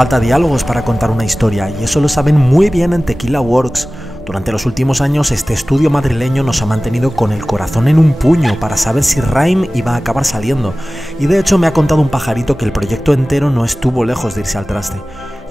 falta diálogos para contar una historia y eso lo saben muy bien en Tequila Works. Durante los últimos años este estudio madrileño nos ha mantenido con el corazón en un puño para saber si Rhyme iba a acabar saliendo. Y de hecho me ha contado un pajarito que el proyecto entero no estuvo lejos de irse al traste.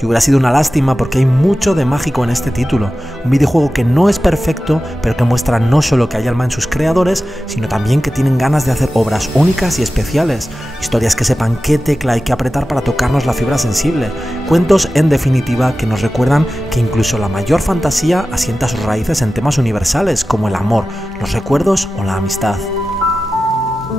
Y hubiera sido una lástima porque hay mucho de mágico en este título, un videojuego que no es perfecto, pero que muestra no solo que hay alma en sus creadores, sino también que tienen ganas de hacer obras únicas y especiales, historias que sepan qué tecla hay que apretar para tocarnos la fibra sensible, cuentos en definitiva que nos recuerdan que incluso la mayor fantasía asienta sus raíces en temas universales como el amor, los recuerdos o la amistad.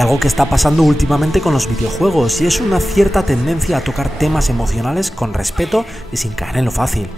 Algo que está pasando últimamente con los videojuegos y es una cierta tendencia a tocar temas emocionales con respeto y sin caer en lo fácil.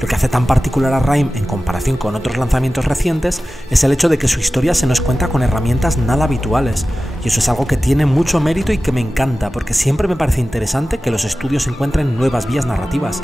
Lo que hace tan particular a Rhyme en comparación con otros lanzamientos recientes es el hecho de que su historia se nos cuenta con herramientas nada habituales, y eso es algo que tiene mucho mérito y que me encanta, porque siempre me parece interesante que los estudios encuentren nuevas vías narrativas.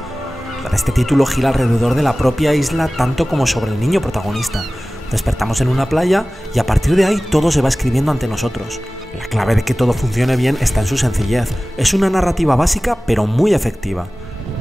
Este título gira alrededor de la propia isla tanto como sobre el niño protagonista. Despertamos en una playa y a partir de ahí todo se va escribiendo ante nosotros. La clave de que todo funcione bien está en su sencillez. Es una narrativa básica pero muy efectiva.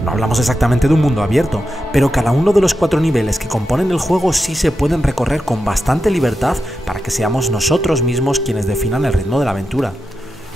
No hablamos exactamente de un mundo abierto, pero cada uno de los cuatro niveles que componen el juego sí se pueden recorrer con bastante libertad para que seamos nosotros mismos quienes definan el ritmo de la aventura.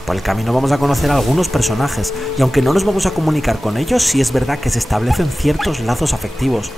Por el camino vamos a conocer a algunos personajes, y aunque no nos vamos a comunicar con ellos, sí es verdad que se establecen ciertos lazos afectivos.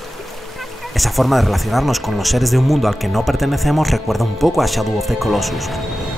Esa forma de relacionarnos con los seres de un mundo al que no pertenecemos recuerda un poco a Shadow of the Colossus.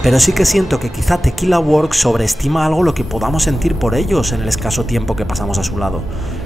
Pero sí que siento que quizá Tequila Works sobreestima algo lo que podamos sentir por ellos en el escaso tiempo que pasamos a su lado.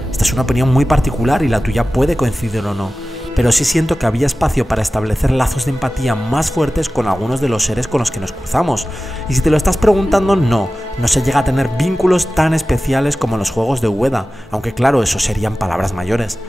Esta es una opinión muy particular y la tuya puede coincidir o no, pero sí siento que había espacio para establecer lazos de empatía más fuertes con algunos de los seres con los que nos cruzamos. Y si te lo estás preguntando, no, no se llega a tener vínculos tan especiales como en los juegos de Ueda, aunque claro, eso serían palabras mayores.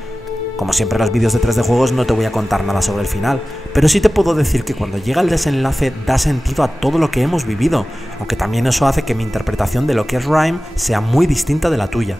Como siempre en los vídeos de 3D juegos no te voy a contar nada sobre el final, pero sí te puedo decir que cuando llega el desenlace da sentido a todo lo que hemos vivido, aunque también eso hace que mi interpretación de lo que es Rhyme sea muy distinta de la tuya.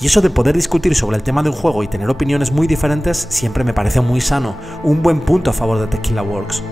Y eso de poder discutir sobre el tema de un juego y tener opiniones muy diferentes siempre me parece muy sano, un buen punto a favor de Tequila Works.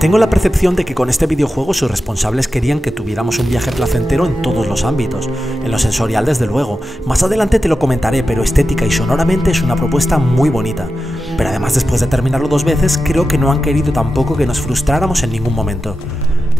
Tengo la percepción de que con este videojuego sus responsables querían que tuviéramos un viaje placentero en todos los ámbitos, en lo sensorial desde luego. Más adelante te lo comentaré, pero estética y sonoramente es una propuesta muy bonita. Pero además después de terminarlo dos veces, creo que no han querido tampoco que nos frustráramos en ningún momento.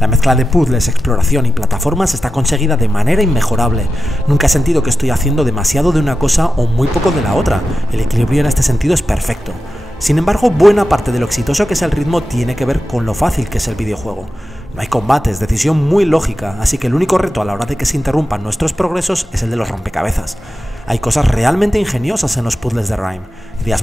La mezcla de puzzles, exploración y plataformas está conseguida de manera inmejorable. Nunca he sentido que estoy haciendo demasiado de una cosa o muy poco de la otra. El equilibrio en este sentido es perfecto. Sin embargo, buena parte de lo exitoso que es el ritmo tiene que ver con lo fácil que es el videojuego. No hay combates, decisión muy lógica, así que el único reto a la hora de que se interrumpan nuestros progresos es el de los rompecabezas. Hay cosas realmente ingeniosas en los puzzles de Rhyme, ideas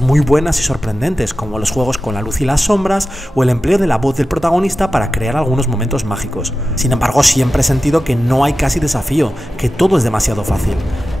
muy buenas y sorprendentes, como los juegos con la luz y las sombras, o el empleo de la voz del protagonista para crear algunos momentos mágicos. Sin embargo, siempre he sentido que no hay casi desafío, que todo es demasiado fácil.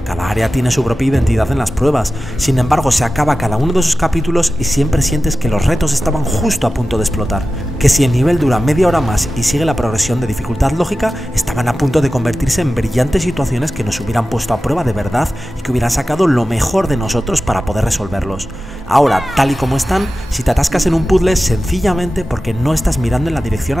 Cada área tiene su propia identidad en las pruebas, sin embargo se acaba cada uno de sus capítulos y siempre sientes que los retos estaban justo a punto de explotar, que si el nivel dura media hora más y sigue la progresión de dificultad lógica, estaban a punto de convertirse en brillantes situaciones que nos hubieran puesto a prueba de verdad y que hubieran sacado lo mejor de nosotros para poder resolverlos. Ahora, tal y como están, si te atascas en un puzzle es sencillamente porque no estás mirando en la dirección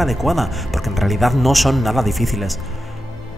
adecuada, porque en realidad no son nada difíciles.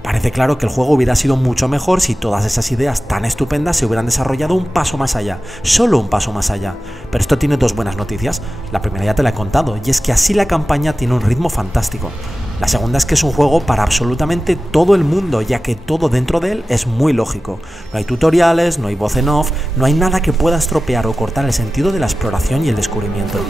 Parece claro que el juego hubiera sido mucho mejor si todas esas ideas tan estupendas se hubieran desarrollado un paso más allá, solo un paso más allá. Pero esto tiene dos buenas noticias. La primera ya te la he contado, y es que así la campaña tiene un ritmo fantástico. La segunda es que es un juego para absolutamente todo el mundo, ya que todo dentro de él es muy lógico. No hay tutoriales, no hay voz en off, no hay nada que pueda estropear o cortar el sentido de la exploración y el descubrimiento.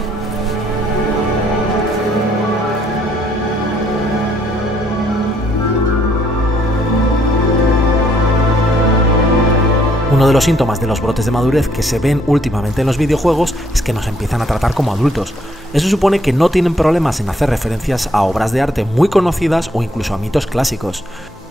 Uno de los síntomas de los brotes de madurez que se ven últimamente en los videojuegos es que nos empiezan a tratar como adultos. Eso supone que no tienen problemas en hacer referencias a obras de arte muy conocidas o incluso a mitos clásicos.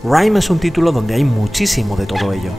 Rhyme es un título donde hay muchísimo de todo ello.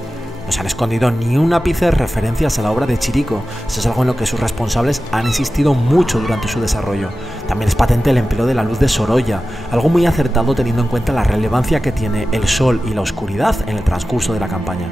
se han escondido ni una ápice de referencias a la obra de Chirico, eso es algo en lo que sus responsables han insistido mucho durante su desarrollo. También es patente el empleo de la luz de Sorolla, algo muy acertado teniendo en cuenta la relevancia que tiene el sol y la oscuridad en el transcurso de la campaña.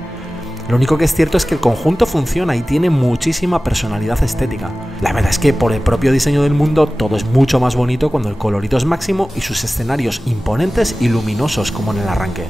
Lo único que es cierto es que el conjunto funciona y tiene muchísima personalidad estética. La verdad es que por el propio diseño del mundo todo es mucho más bonito cuando el colorido es máximo y sus escenarios imponentes y luminosos como en el arranque.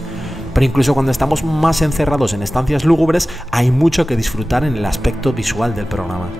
Pero incluso cuando estamos más encerrados en estancias lúgubres hay mucho que disfrutar en el aspecto visual del programa.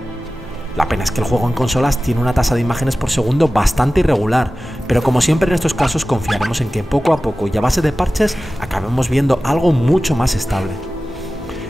La pena es que el juego en consolas tiene una tasa de imágenes por segundo bastante irregular, pero como siempre en estos casos confiaremos en que poco a poco y a base de parches acabemos viendo algo mucho más estable.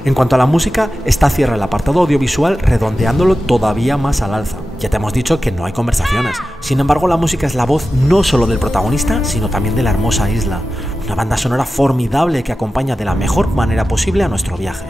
En cuanto a la música, esta cierra el apartado audiovisual redondeándolo todavía más al alza. Ya te hemos dicho que no hay conversaciones. Sin embargo, la música es la voz no solo del protagonista, sino también de la hermosa isla. Una banda sonora formidable que acompaña de la mejor manera posible a nuestro viaje.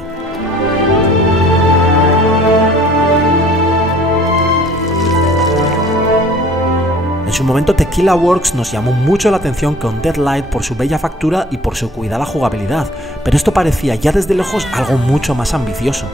Su momento Tequila Works nos llamó mucho la atención con Deadlight por su bella factura y por su cuidada jugabilidad, pero esto parecía ya desde lejos algo mucho más ambicioso.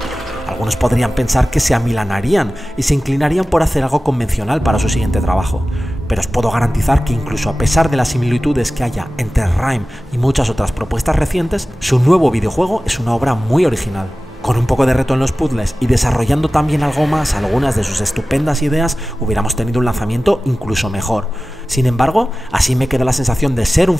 Algunos podrían pensar que se amilanarían y se inclinarían por hacer algo convencional para su siguiente trabajo, pero os puedo garantizar que incluso a pesar de las similitudes que haya entre Rime y muchas otras propuestas recientes, su nuevo videojuego es una obra muy original. Con un poco de reto en los puzzles y desarrollando también algo más algunas de sus estupendas ideas, hubiéramos tenido un lanzamiento incluso mejor. Sin embargo, así me queda la sensación de ser un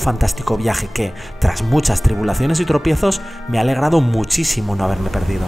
fantástico viaje que, tras muchas tribulaciones y tropiezos, me ha alegrado muchísimo no haberme perdido.